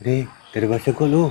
अरे तेरे पास से खोलो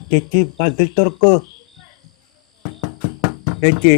चेची पादल तोड़ को चेची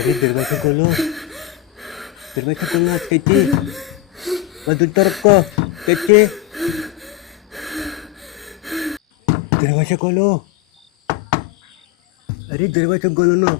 अरे दरवाज़ा खोलो दरवाज़ा खोलो टेची मधु तरफ़ को टेची दरवाज़ा खोलो अरे दरवाज़ा खोलो ना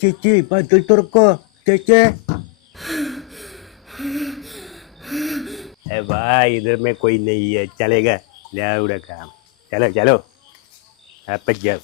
टेची मधु तरफ़ को टेचे भाई इधर में कोई नहीं है चलेगा ले लाउड काम चलो चलो आप जाओ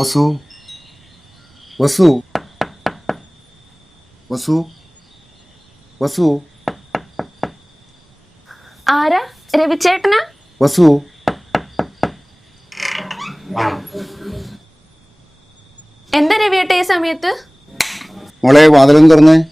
വസു. വസു. വസു. വസു. ആരാ? രവിചേട്ടനാ വസു. എന്താ രവിയേട്ട ഈ സമയത്ത്? മോളെ വാതിലും തുറന്നേ.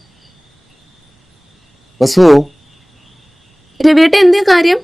വസു. രവിയേട്ട എന്തേ കാര്യം?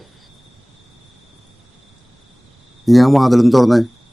നീ ആ വാതിലും തുറന്നേ.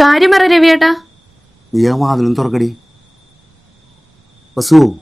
കാര്യം പറ രവിയേട്ടാ നീ ആ വാതിലും തുറക്കടി. വസു.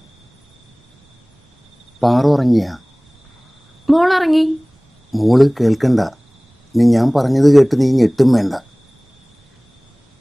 പാറ ഉറങ്ങിയ? മോളിറങ്ങി മോൾ കേൾക്കണ്ട. നീ ഞാൻ പറഞ്ഞത് കേട്ട് നീ ഞെട്ടും വേണ്ട.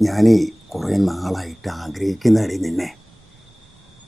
ഞാനേ കുറേ നാളായിട്ട് ആഗ്രഹിക്കുന്നടി നിന്നെ.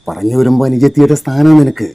പറഞ്ഞു വരുമ്പോൾ അനുജത്തിയുടെ സ്ഥാനം നിനക്ക്.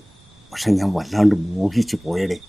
പക്ഷെ ഞാൻ വല്ലാണ്ട് മോഹിച്ചു പോയടേ.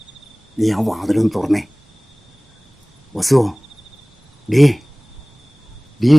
നീ ആ വാതിലും തുറന്നേ. വസുവോ ഡേ ഡേ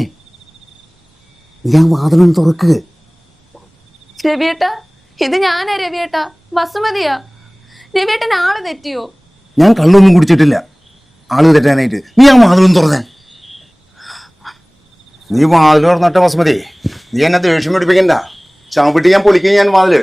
നീ ആ വാതിലും തുറക്കുക രവിയേട്ട ഇത് ഞാനാ രവിയേട്ട വസുമതിയാ. രവിയേട്ടൻ ആൾ തെറ്റിയോ? ഞാൻ കള്ളൊന്നും കുടിച്ചിട്ടില്ല. ആൾ തെറ്റാനായിട്ട്. നീ ആ വാതിലും തുറന്നേ. നീ വാതിൽ തുറന്നിട്ട വസുമതി നീ എന്നെ ദേഷ്യം പിടിപ്പിക്കണ്ട. ചാമ്പിട്ട് ഞാൻ പൊളിക്കും ഞാൻ വാതിൽ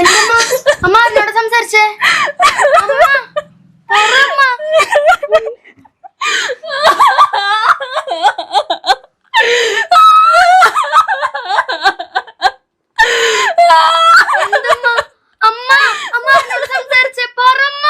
എന്തമ്മ അമ്മ എന്നോട് സംസാരിച്ചേ അമ്മ പറ അമ്മ. എന്തമ്മ? അമ്മ അമ്മ എന്നോട് സംസാരിച്ചേ പറ അമ്മ.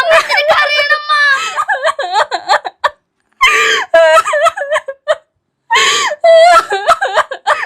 അമ്മ എന്തിനാ കരയണമ്മ?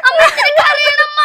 അമ്മ എന്തിനാ കരയണമ്മ?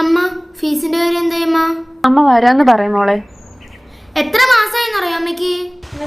അമ്മ അമ്മ വരാന്ന് പറയും മോളെ. എത്ര മാസമായി അറിയാം അമ്മയ്ക്ക്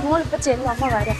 മോൾ ഇപ്പൊ ചെല്ലും അമ്മ വരാം.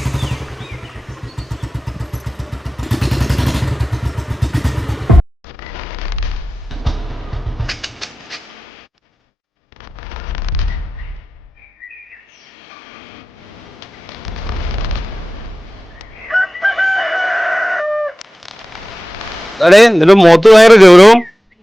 അടേ നിന്റെ മുഖത്ത് ഭയങ്കര ഗൗരവം.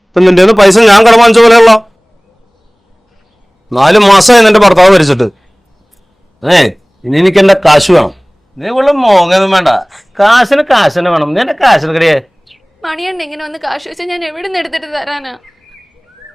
ഇപ്പൊ നിന്റെ പൈസ ഞാൻ കടമാനിച്ച പോലെയുള്ള നാല് മാസമായി നിന്റെ ഭർത്താവ് മരിച്ചിട്ട്. ഏ ഇനി എനിക്ക് എന്റെ കാശ് വേണം. നീ ഇവിടെ മോങ്ങൊന്നും വേണ്ട. കാശിന് കാശിന് വേണം. നീ എന്റെ കാശിന് കടിയേ. മണിയണ്ണ ഇങ്ങനെ വന്ന് കാശ് വെച്ചാൽ ഞാൻ എവിടെ നിന്ന് എടുത്തിട്ട് തരാനാ?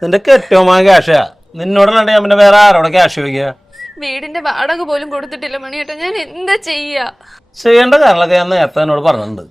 നിന്റെ കെട്ടിയോമായ ക്യാഷാ നിന്നോടല്ലാണ്ട് ഞാൻ പിന്നെ വേറെ ആരോടെ ക്യാഷ് ചോദിക്കുക? വീടിന്റെ വാടക പോലും കൊടുത്തിട്ടില്ല മണിയേട്ടാ. ഞാൻ എന്താ ചെയ്യാ? ചെയ്യേണ്ട കാര്യങ്ങളൊക്കെ ഞാൻ നേരത്തെ എന്നോട് പറഞ്ഞിട്ടുണ്ട്.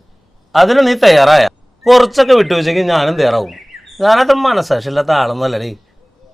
അതിന് നീ തയ്യാറായ. കുറച്ചൊക്കെ വിട്ടുവെച്ചെങ്കിൽ ഞാനും തയ്യാറാവും. ഞാനത്ര മനസ്സാക്ഷില്ലാത്ത ആളൊന്നുമല്ലടി.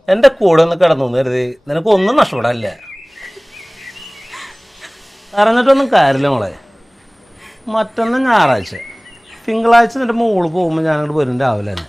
എന്റെ കൂടെ ഒന്ന് കിടന്നു കരുതി നിനക്ക് ഒന്നും നഷ്ടപ്പെടാനില്ല. അറിഞ്ഞിട്ടൊന്നും കാര്യമില്ല മോളെ. മറ്റൊന്ന് ഞായറാഴ്ച. തിങ്കളാഴ്ച നിന്റെ മോൾ പോകുമ്പോൾ ഞാനങ്ങോട്ട് വരും രാവിലെ തന്നെ.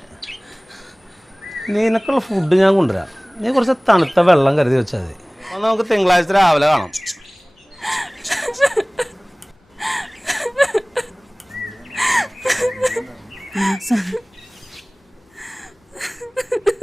നിനക്കുള്ള ഫുഡ് ഞാൻ കൊണ്ടുവരാം. നീ കുറച്ച് തണുത്ത വെള്ളം കരുതി വെച്ചാൽ മതി. നമുക്ക് തിങ്കളാഴ്ച രാവിലെ കാണാം.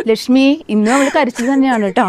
ലക്ഷ്മി ഇന്നും അവൾ കരച്ചിൽ തന്നെയാണ് കേട്ടോ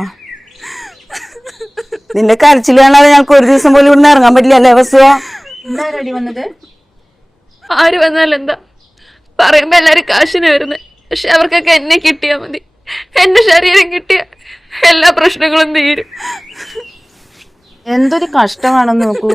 നിന്റെ കരച്ചിൽ കാണാതെ ഞങ്ങൾക്ക് ഒരു ദിവസം പോലും ഇവിടുന്ന് ഇറങ്ങാൻ പറ്റില്ല അല്ലേ വസുവോ വന്നത്? ആര് വന്നാലെന്താ എന്താ? പറയുമ്പോ എല്ലാരും കാശിന് വരുന്നത് പക്ഷെ അവർക്കൊക്കെ എന്നെ കിട്ടിയാ മതി. എന്റെ ശരീരം കിട്ടിയ എല്ലാ പ്രശ്നങ്ങളും തീരും. എന്തൊരു കഷ്ടമാണെന്ന് നോക്കൂ.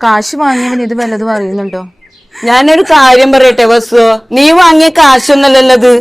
കാശ് വാങ്ങിയവൻ ഇത് വല്ലതും അറിയുന്നുണ്ടോ? ഞാനൊരു കാര്യം പറയട്ടെ വസുവോ? നീ വാങ്ങിയ കാശൊന്നല്ലല്ലോ ഇത്.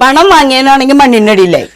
പണം വാങ്ങിയതിനാണെങ്കിൽ മണ്ണിന്റെ അടിയിലായി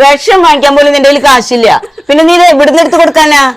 വിഷം വാങ്ങിക്കാൻ പോലും നിന്റെ കയ്യിൽ കാശില്ല. പിന്നെ നീ എവിടുന്ന് എടുത്ത് കൊടുക്കാനാ?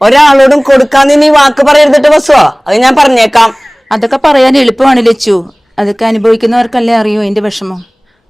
ഒരാളോടും കൊടുക്കാന്ന് നീ വാക്ക് പറയരുതിട്ട് ബസ്സോ. അത് ഞാൻ പറഞ്ഞേക്കാം. അതൊക്കെ പറയാൻ എളുപ്പമാണ് ലച്ചു. അതൊക്കെ അനുഭവിക്കുന്നവർക്കല്ലേ അറിയോ എന്റെ വിഷമം.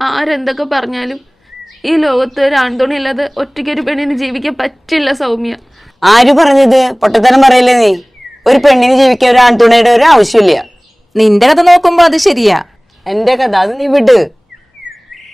ആരെന്തൊക്കെ പറഞ്ഞാലും ഈ ലോകത്ത് ഒരു ആൺതുണി ഇല്ലാതെ ഒറ്റയ്ക്ക് ഒരു പെണ്ണിന് ജീവിക്കാൻ പറ്റില്ല സൗമ്യ. ആര് പറഞ്ഞത്? പൊട്ടത്തരം പറയല്ലേ നീ? ഒരു പെണ്ണിന് ജീവിക്കാൻ ഒരു ആൺതുണയുടെ ഒരു ആവശ്യമില്ല. നിന്റെ കഥ നോക്കുമ്പോ അത് ശരിയാ. എന്റെ കഥ അത് നീ വിട്.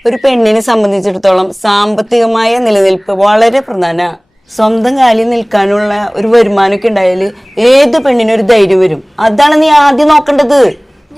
ഒരു പെണ്ണിനെ സംബന്ധിച്ചിടത്തോളം സാമ്പത്തികമായ നിലനിൽപ്പ് വളരെ പ്രധാന. സ്വന്തം കാലിൽ നിൽക്കാനുള്ള ഒരു വരുമാനമൊക്കെ ഉണ്ടായാൽ ഏത് പെണ്ണിനും ഒരു ധൈര്യം വരും. അതാണ് നീ ആദ്യം നോക്കേണ്ടത്.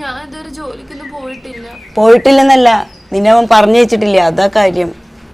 ഞാൻ ഇതൊരു ജോലിക്കൊന്നും പോയിട്ടില്ല. പോയിട്ടില്ലെന്നല്ല നിന്നെ അവൻ പറഞ്ഞു വെച്ചിട്ടില്ല? അതാ കാര്യം.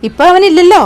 ഇപ്പൊ അവനില്ലല്ലോ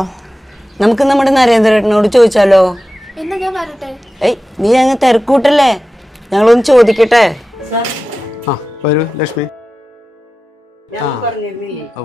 നമുക്ക് നമ്മുടെ നരേന്ദ്രേട്ടനോട് ചോദിച്ചാലോ? എന്നാ ഞാൻ വരട്ടെ? ഏയ് നീ അങ്ങ് തിരക്കൂട്ടല്ലേ? ഞങ്ങളൊന്ന് ചോദിക്കട്ടെ. ആ വരൂ ലക്ഷ്മി. ആ. ഓ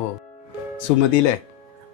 സുമതിയിലെ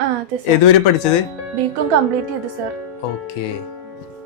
അല്ലേ ഏതുവരെ പഠിച്ചത്? ബികോം കംപ്ലീറ്റ് ചെയ്തു സർ ഓക്കെ.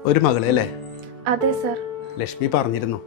ഒരു മകളെ അല്ലേ അതെ സർ ലക്ഷ്മി പറഞ്ഞിരുന്നു.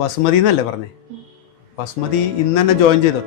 വസുമതി എന്നല്ലേ പറഞ്ഞേ? വസുമതി ഇന്ന് തന്നെ ജോയിൻ ചെയ്തോ?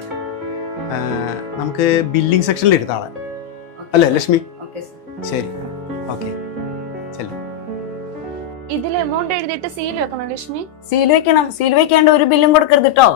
നമുക്ക് ബില്ലിംഗ് സെക്ഷനിൽ എടുത്ത ആളെ. അല്ലേ ലക്ഷ്മി? ശരി. ഓക്കെ. ഇതിൽ എമൗണ്ട് എഴുതിയിട്ട് സീൽ വെക്കണം ലക്ഷ്മി? സീൽ വെക്കണം. സീൽ വെക്കേണ്ട ഒരു ബില്ലും കൊടുക്കരുത് കേട്ടോ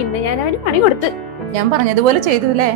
ഇന്ന് ഞാൻ അവന് പണി കൊടുത്ത്. ഞാൻ പറഞ്ഞതുപോലെ ചെയ്തു അല്ലേ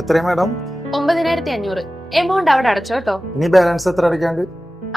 എത്രയാ മാഡം? ഒമ്പതിനായിരത്തി അഞ്ഞൂറ്. എമൗണ്ട് അവിടെ അടച്ചോ കേട്ടോ. ഇനി ബാലൻസ് എത്ര അടയ്ക്കാണ്ട്?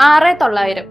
ആറ് തൊള്ളായിരം.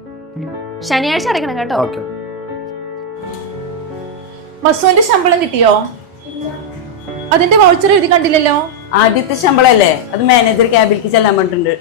ശനിയാഴ്ച അടയ്ക്കണം കേട്ടോ. ഓക്കെ. മസുവിന്റെ ശമ്പളം കിട്ടിയോ? അതിന്റെ വൗച്ചർ എഴുതി കണ്ടില്ലല്ലോ? ആദ്യത്തെ ശമ്പളല്ലേ? അത് മാനേജർ ക്യാബിലേക്ക് ചെല്ലാൻ പറഞ്ഞിട്ടുണ്ട്.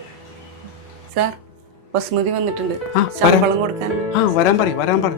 സാർ വസുമതി വന്നിട്ടുണ്ട്. ആ, വരാം. ശമ്പളം കൊടുക്കാൻ. ആ വരാൻ പറ വരാൻ പറ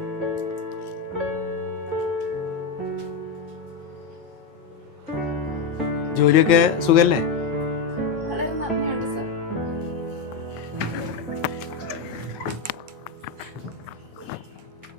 ജോലിയൊക്കെ സുഖല്ലേ?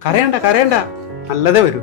കരയണ്ട കരയണ്ട. നല്ലതേ വരൂ.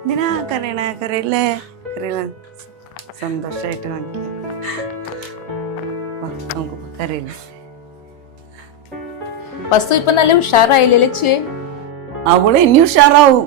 എന്തിനാ കരയണ? കരയില്ലേ? കരയില്ല സന്തോഷായിട്ട് കാണിക്കാം വാ, നമുക്ക് വസ്തു ഇപ്പൊ നല്ല ഉഷാറായില്ലേ ചേ അവൾ ഇനി ഉഷാറാവും.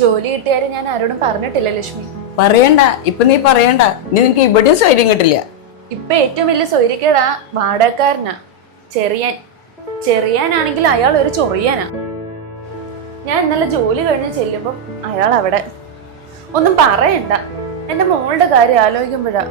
ജോലി കിട്ടിയാലും ഞാൻ ആരോടും പറഞ്ഞിട്ടില്ല ലക്ഷ്മി. പറയണ്ട. ഇപ്പൊ നീ പറയണ്ട. ഇനി നിനക്ക് ഇവിടെയും സ്വൈര്യം കിട്ടില്ല. ഇപ്പൊ ഏറ്റവും വലിയ സ്വൈര്യക്കേടാ വാടകക്കാരനാ. ചെറിയാൻ. ചെറിയാനാണെങ്കിൽ അയാൾ ഒരു ചൊറിയാനാ. ഞാൻ ഇന്നലെ ജോലി കഴിഞ്ഞ് ചെല്ലുമ്പോ അയാൾ അവിടെ ഒന്നും പറയണ്ട. എന്റെ മോളുടെ കാര്യം ആലോചിക്കുമ്പോഴാ.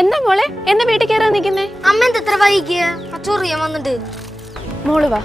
എന്താ മോളെ? എന്താ വീട്ടിൽ കയറാൻ നിൽക്കുന്നേ? അമ്മ എന്താ ഇത്ര വൈകിയ? ചൊറിയാൻ വന്നിട്ട്. മോൾ വാ.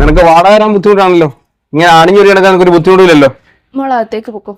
നിനക്ക് വാടക തരാൻ ബുദ്ധിമുട്ടാണല്ലോ. ഇങ്ങനെ ആണിഞ്ഞൊരു കിടക്കാൻ നിനക്ക് ഒരു ബുദ്ധിമുട്ടില്ലല്ലോ. മോളകത്തേക്ക് പൊക്കോ.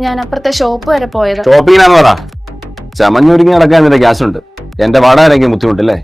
ഞാൻ അപ്പുറത്തെ ഷോപ്പ് വരെ പോയതാ. ഷോപ്പിങ്ങിനാന്ന് പറ. ചമഞ്ഞൊരുങ്ങി നടക്കാൻ നിന്റെ ക്യാഷ് ഉണ്ട് എന്റെ വാടക ബുദ്ധിമുട്ടില്ലേ ബുദ്ധിമുട്ടല്ലേ?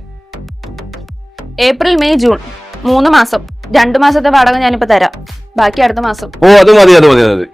April May June. മൂന്ന് മാസം. രണ്ടു മാസത്തെ വാടക ഞാനിപ്പോ തരാം. ബാക്കി അടുത്ത മാസം. ഓ അത് മതി അത് മതി അത്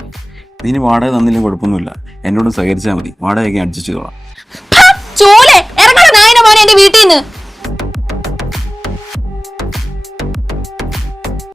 നീ വാടക തന്നില്ലെങ്കിൽ കുഴപ്പമൊന്നുമില്ല. എന്നോട് സഹകരിച്ചാൽ മതി. വാടകയൊക്കെ അഡ്ജസ്റ്റ് ചെയ്തോളാം. ചൂലെ ഇറങ്ങണ നായന മോനെ എന്റെ വീട്ടിൽ നിന്ന്.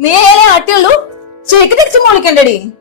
നീ ആട്ടിയുള്ളൂ. ശരിക്കും തിരിച്ചു മോളിക്കണ്ടടി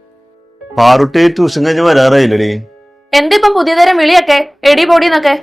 പാറുട്ടി ട്യൂഷൻ കഴിഞ്ഞ് വരാറായില്ലടി. എന്തിപ്പം പുതിയതരം വിളിയൊക്കെ? എടി പൊടിന്നൊക്കെ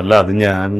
അല്ല അത് ഞാൻ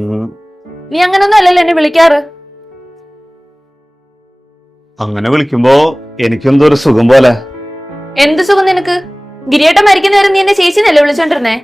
നീ അങ്ങനൊന്നും അല്ലല്ലോ എന്നെ വിളിക്കാറ്. അങ്ങനെ വിളിക്കുമ്പോ എനിക്കെന്തോ ഒരു സുഖം പോലെ. എന്ത് സുഖം നിനക്ക്? ഗിരിയേട്ടൻ മരിക്കുന്ന നേരം നീ എന്നെ ചേച്ചിന്നല്ലേ വിളിച്ചോണ്ടിരുന്നേ?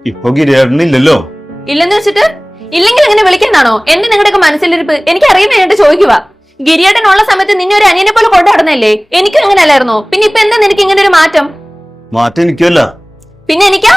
ഇപ്പൊ ഗിരിയേട്ടൻ ഇല്ലല്ലോ. ഇല്ലെന്ന് വെച്ചിട്ട്? ഇല്ലെങ്കിൽ അങ്ങനെ വിളിക്കണ്ടാണോ എന്റെ നിങ്ങളുടെയൊക്കെ മനസ്സിലിരിപ്പ് എനിക്ക് അറിയുന്ന വേണ്ടിട്ട് ചോദിക്കുക ഗിരിയേട്ടൻ ഉള്ള സമയത്ത് നിന്നെ ഒരു അനിയനെ പോലെ കൊണ്ടു നടന്നല്ലേ? എനിക്കും അങ്ങനെ അല്ലായിരുന്നോ പിന്നെ ഇപ്പൊ എന്താ നിനക്ക് ഇങ്ങനെ ഒരു മാറ്റം? മാറ്റം എനിക്കല്ല പിന്നെ എനിക്കാ?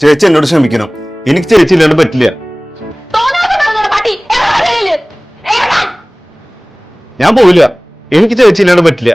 ചേച്ചി എന്നോട് ക്ഷമിക്കണം. എനിക്ക് ചേച്ചി ഇല്ലാണ്ട് പറ്റില്ല? ഞാൻ പോവില്ല. എനിക്ക് ചേച്ചി ഇല്ലാണ്ട് പറ്റില്ല.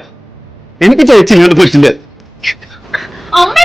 എനിക്ക് ചേച്ചി ഇല്ലാണ്ട് പറ്റില്ല. അമ്മ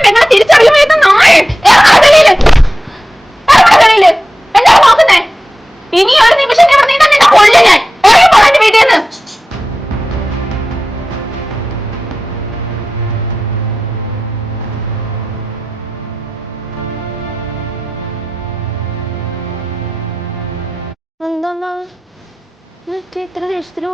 ഇനി ഒരു നിമിഷം ഇവിടെ നിന്നാ നിന്നെ കൊല്ലും ഞാൻ. ഇറങ്ങി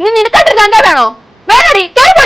നീ വേണടി കേറി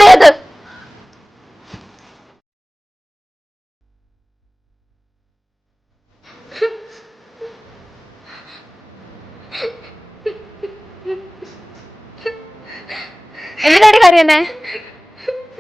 എന്തിനാടി കരയുന്നേ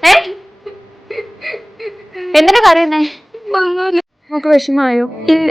ഏ? എന്തിനാ കരയുന്നേ നമുക്ക് വിഷമായോ ഇല്ല.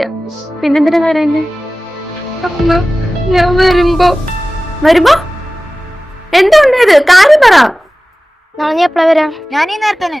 പിന്നെന്തിനാ കരയുന്നേ ഞാൻ വരുമ്പോ. വരുമ്പോ? എന്താ ഉണ്ടായത് കാര്യം പറ. നാളെ നീ എപ്പോഴാ വരാം? ഞാൻ ഈ നേരത്തെ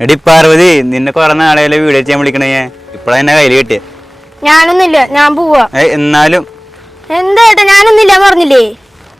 എടി പാർവതി നിന്നെ കൊറേ നാളെയല്ലേ വീഡിയോ ചെയ്യാൻ വിളിക്കണേ. ഇപ്പഴാ എന്നെ കയ്യിൽ കിട്ടിയ. ഞാനൊന്നുമില്ല. ഞാൻ പോവാ. എന്നാലും. എന്താ ഏട്ടാ ഞാനൊന്നുമില്ല പറഞ്ഞില്ലേ?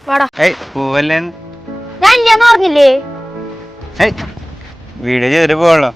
വാടാ. ഏയ് പോവല്ലേ? ഞാൻ ഇല്ലാന്ന് പറഞ്ഞില്ലേ? ഏയ് വീഡിയോ ചെയ്തിട്ട് പോവാണല്ലോ.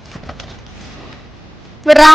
വിടാ.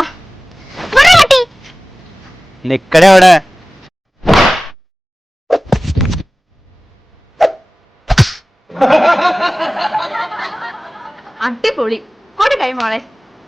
നിക്കടെ അവിടെ അടിപൊളി. കൊടി കൈ മോളെ.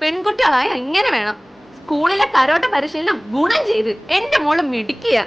പെൺകുട്ടികളായ എങ്ങനെ വേണം. സ്കൂളിലെ കരോട്ട പരിശീലനം ഗുണം ചെയ്ത് എന്റെ മോൾ മിടിക്കുക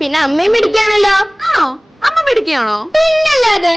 പിന്നെ അമ്മയും മിടിക്കുകയാണല്ലോ ആണോ? അമ്മ മിടിക്കുകയാണോ പിന്നല്ലാതെ.